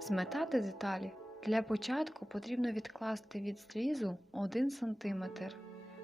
Зметати деталі. Для початку потрібно відкласти від зрізу 1 см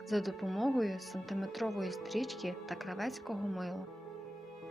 за допомогою сантиметрової стрічки та кравецького мила.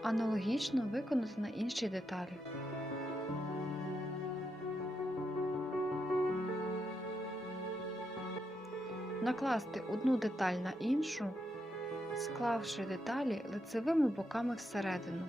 Аналогічно виконати на інші деталі. Накласти одну деталь на іншу, склавши деталі лицевими боками всередину,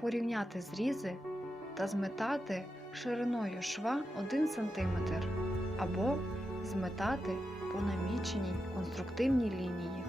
порівняти зрізи та зметати шириною шва 1 см або зметати по наміченій конструктивній лінії.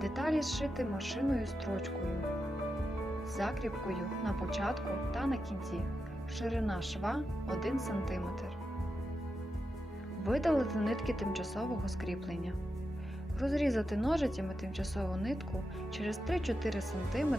Деталі зшити машиною строчкою, закріпкою на початку та на кінці. Ширина шва 1 см. Видалити нитки тимчасового скріплення. Розрізати ножицями тимчасову нитку через 3-4 см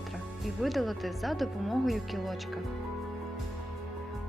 і видалити за допомогою кілочка.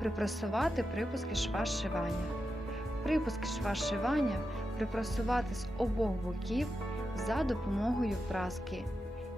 Припрасувати припуски шва зшивання. Припуски шва зшивання припрасувати з обох боків за допомогою праски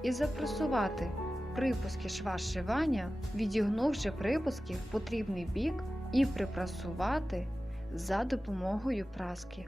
і запресувати припуски шва шивання, відігнувши припуски в потрібний бік і припрасувати за допомогою праски.